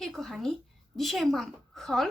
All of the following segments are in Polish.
Hej kochani, dzisiaj mam haul.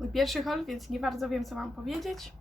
Mój pierwszy haul, więc nie bardzo wiem co mam powiedzieć.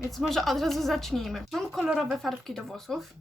Więc może od razu zacznijmy. Mam kolorowe farbki do włosów.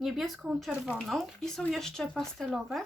Niebieską, czerwoną i są jeszcze pastelowe.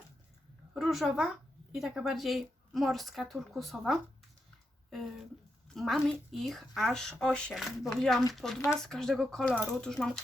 Różowa i taka bardziej morska, turkusowa. Yy, mamy ich aż 8, bo wzięłam po dwa z każdego koloru. Tu już mam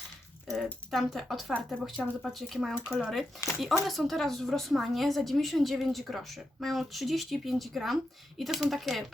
tamte otwarte, bo chciałam zobaczyć, jakie mają kolory. I one są teraz w Rossmanie za 99 groszy. Mają 35 gram i to są takie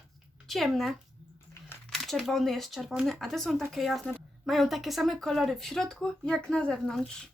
ciemne. Czerwony jest czerwony, a te są takie jasne. Mają takie same kolory w środku, jak na zewnątrz.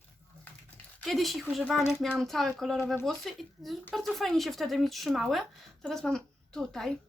Kiedyś ich używałam, jak miałam całe kolorowe włosy i bardzo fajnie się wtedy mi trzymały. Teraz mam tutaj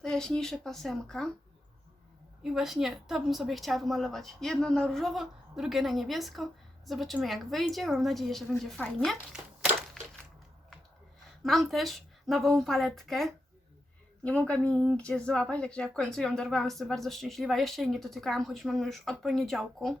te jaśniejsze pasemka. I właśnie to bym sobie chciała pomalować. Jedno na różowo, drugie na niebiesko. Zobaczymy jak wyjdzie. Mam nadzieję, że będzie fajnie. Mam też nową paletkę. Nie mogła mi nigdzie złapać, także ja w końcu ją dorwałam. Jestem bardzo szczęśliwa. Jeszcze jej nie dotykałam, choć mam już od poniedziałku.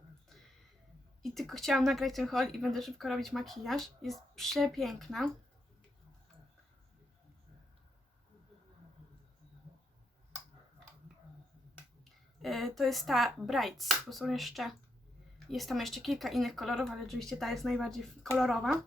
I tylko chciałam nagrać ten haul i będę szybko robić makijaż. Jest przepiękna. E, to jest ta Brights, bo są jeszcze, jest tam jeszcze kilka innych kolorów, ale oczywiście ta jest najbardziej kolorowa.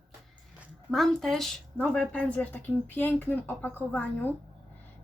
Mam też nowe pędzle w takim pięknym opakowaniu.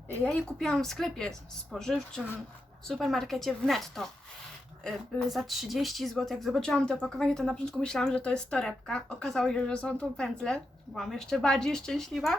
Ja je kupiłam w sklepie spożywczym, w supermarkecie w Netto. E, Były za 30 zł. Jak zobaczyłam to opakowanie, to na początku myślałam, że to jest torebka. Okazało się, że są to pędzle. Byłam jeszcze bardziej szczęśliwa.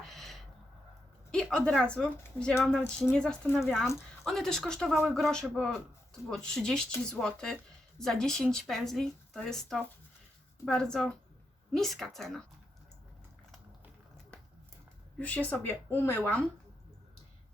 I od razu wzięłam, nawet się nie zastanawiałam. One też kosztowały grosze, bo to było 30 zł za 10 pędzli. To jest to bardzo niska cena. Już je sobie umyłam.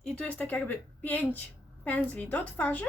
I tu jest tak jakby 5 pędzli do twarzy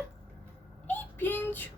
i 5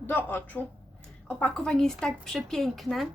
do oczu. Opakowanie jest tak przepiękne,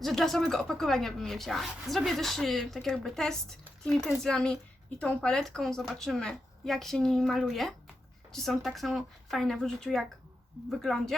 że dla samego opakowania bym je wzięła. Zrobię też y, tak jakby test tymi pędzlami i tą paletką. Zobaczymy, jak się nimi maluje. Czy są tak samo fajne w użyciu, jak wyglądzie.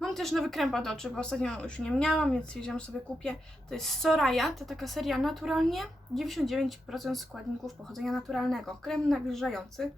Mam też nowy krem pod oczy, bo ostatnio już nie miałam, więc stwierdziłam, że sobie kupię. To jest Soraya, to taka seria naturalnie. 99% składników pochodzenia naturalnego. Krem nawilżający.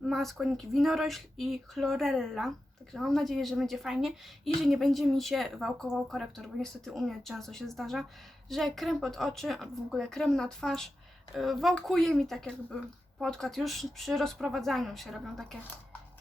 Ma składniki winorośl i chlorella. Także mam nadzieję, że będzie fajnie i że nie będzie mi się wałkował korektor, bo niestety u mnie często się zdarza, że krem pod oczy, albo w ogóle krem na twarz yy, wałkuje mi tak jakby podkład. Już przy rozprowadzaniu się robią takie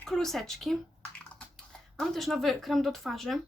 kluseczki. Mam też nowy krem do twarzy.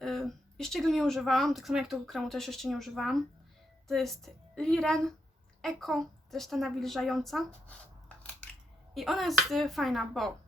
Yy, jeszcze go nie używałam, tak samo jak tego kremu też jeszcze nie używałam. To jest Liren Eco, też ta nawilżająca. I ona jest y, fajna, bo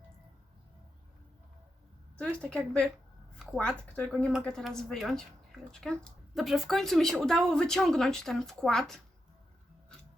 tu jest tak jakby wkład, którego nie mogę teraz wyjąć. Chwileczkę. Dobrze, w końcu mi się udało wyciągnąć ten wkład.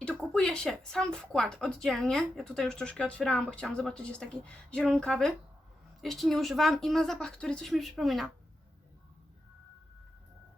I tu kupuje się sam wkład oddzielnie. Ja tutaj już troszkę otwierałam, bo chciałam zobaczyć, jest taki zielonkawy. Jeszcze nie używałam i ma zapach, który coś mi przypomina.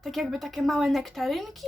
Tak jakby takie małe nektarynki.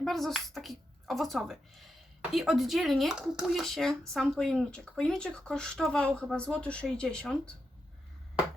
Bardzo taki owocowy. I oddzielnie kupuje się sam pojemniczek. Pojemniczek kosztował chyba złoty 60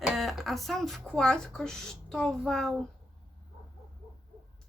E, a sam wkład kosztował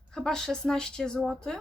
chyba 16 zł.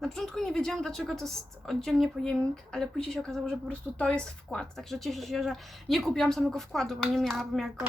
Na początku nie wiedziałam, dlaczego to jest oddzielnie pojemnik, ale później się okazało, że po prostu to jest wkład. Także cieszę się, że nie kupiłam samego wkładu, bo nie miałabym jak go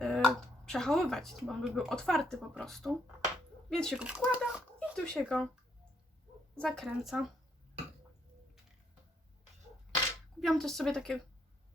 e, przechowywać, bo on by był otwarty po prostu. Więc się go wkłada i tu się go zakręca. Kupiłam też sobie takie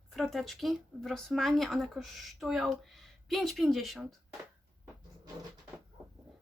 froteczki w Rossmanie. One kosztują 5,50.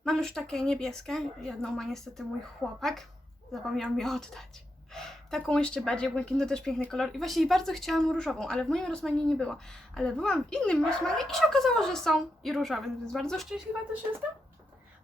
Mam już takie niebieskie. Jedną ma niestety mój chłopak. Zapomniał mi oddać. Taką jeszcze bardziej błękitną, też piękny kolor. I właśnie bardzo chciałam różową, ale w moim Rossmanie nie było. Ale byłam w innym Rossmanie i się okazało, że są i różowe, więc bardzo szczęśliwa też jestem.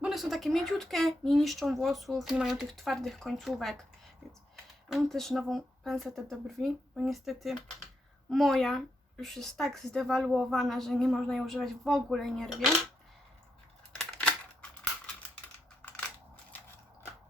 Bo one są takie mięciutkie, nie niszczą włosów, nie mają tych twardych końcówek. Więc mam też nową pensetę do brwi, bo niestety moja już jest tak zdewaluowana, że nie można jej używać w ogóle nie rwie.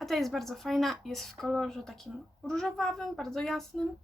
Ta jest bardzo fajna, jest w kolorze takim różowawym, bardzo jasnym.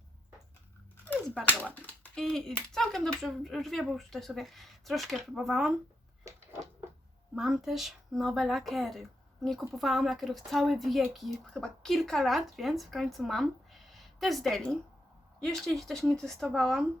Jest bardzo ładna. I całkiem dobrze rwie, bo już tutaj sobie troszkę próbowałam. Mam też nowe lakery. Nie kupowałam lakierów całe wieki, chyba kilka lat, więc w końcu mam. Te z Deli. Jeszcze ich też nie testowałam.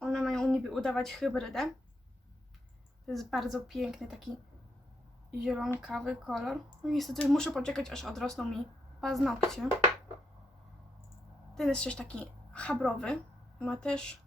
One mają niby udawać hybrydę. To jest bardzo piękny, taki zielonkawy kolor. No niestety muszę poczekać, aż odrosną mi paznokcie. Ten jest też taki habrowy. Ma też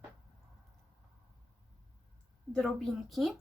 drobinki.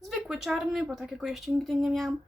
Zwykły czarny, bo takiego jeszcze nigdy nie miałam.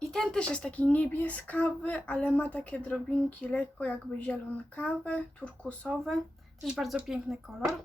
I ten też jest taki niebieskawy, ale ma takie drobinki lekko jakby zielonkawe, turkusowe. Też bardzo piękny kolor.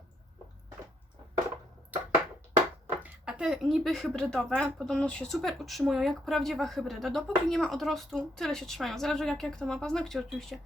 Te niby hybrydowe podobno się super utrzymują jak prawdziwa hybryda. Dopóki nie ma odrostu, tyle się trzymają. Zależy jak, jak to ma paznokcie oczywiście.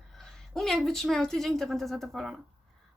U mnie jak wytrzymają tydzień, to będę zadowolona.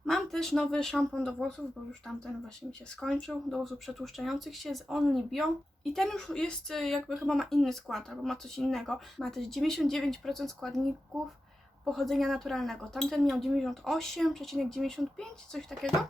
Mam też nowy szampon do włosów, bo już tamten właśnie mi się skończył, do włosów przetłuszczających się z Only Bio. I ten już jest y, jakby chyba ma inny skład, albo ma coś innego. Ma też 99% składników pochodzenia naturalnego. Tamten miał 98,95, coś takiego,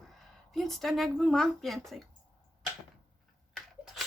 więc ten jakby ma więcej.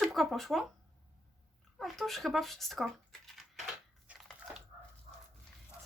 Szybko poszło. A to już chyba wszystko.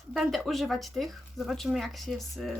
Będę używać tych. Zobaczymy, jak się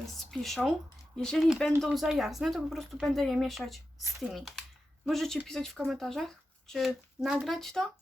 spiszą. Jeżeli będą za jasne, to po prostu będę je mieszać z tymi. Możecie pisać w komentarzach, czy nagrać to.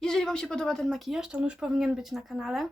Jeżeli Wam się podoba ten makijaż, to on już powinien być na kanale.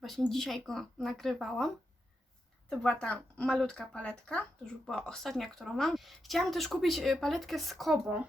Właśnie dzisiaj go nagrywałam. To była ta malutka paletka. To już była ostatnia, którą mam. Chciałam też kupić y, paletkę z Kobo.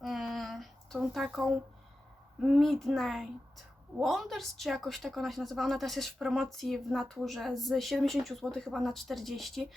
Mm, tą taką Midnight Wonders, czy jakoś tak ona się nazywa. Ona teraz jest w promocji w naturze z 70 zł chyba na 40.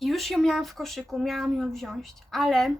I już ją miałam w koszyku, miałam ją wziąć, ale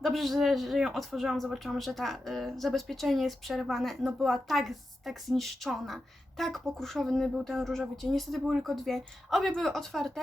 dobrze, że, że ją otworzyłam, zobaczyłam, że ta y, zabezpieczenie jest przerwane. No była tak, tak zniszczona, tak pokruszowany był ten różowy cień. Niestety były tylko dwie. Obie były otwarte.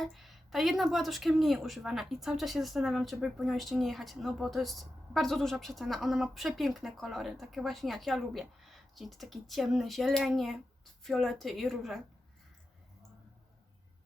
Ta jedna była troszkę mniej używana i cały czas się zastanawiam, czy by po nią jeszcze nie jechać, no bo to jest bardzo duża przecena. Ona ma przepiękne kolory, takie właśnie jak ja lubię. Czyli takie ciemne zielenie, fiolety i róże.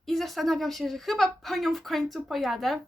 I zastanawiam się, że chyba po nią w końcu pojadę.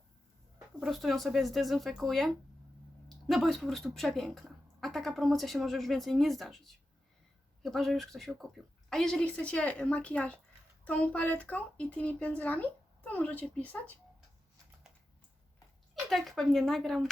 Po prostu ją sobie zdezynfekuję. No bo jest po prostu przepiękna. A taka promocja się może już więcej nie zdarzyć. Chyba, że już ktoś ją kupił. A jeżeli chcecie makijaż tą paletką i tymi pędzlami, to możecie pisać. I tak pewnie nagram.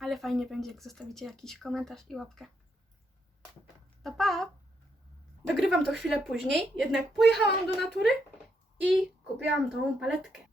Ale fajnie będzie, jak zostawicie jakiś komentarz i łapkę. Pa, pa! Dogrywam to chwilę później, jednak pojechałam do natury i kupiłam tą paletkę.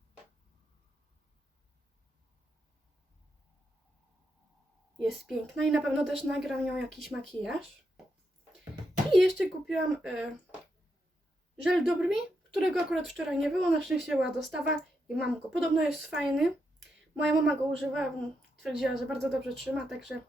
Jest piękna i na pewno też nagram nią jakiś makijaż. I jeszcze kupiłam e, żel do brwi, którego akurat wczoraj nie było. Na szczęście była dostawa i mam go. Podobno jest fajny. Moja mama go używa, twierdziła, że bardzo dobrze trzyma, także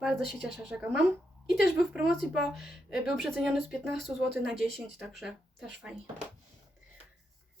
bardzo się cieszę, że go mam. I też był w promocji, bo e, był przeceniony z 15 zł na 10, także też fajnie.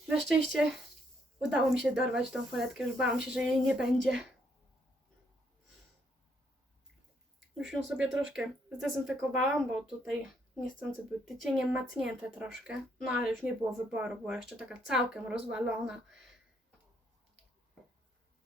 Na szczęście udało mi się dorwać tą paletkę, już bałam się, że jej nie będzie. Już ją sobie troszkę zdezynfekowałam, bo tutaj niechcący były te cienie macnięte troszkę. No ale już nie było wyboru, była jeszcze taka całkiem rozwalona.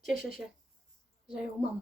Cieszę się, że ją mam.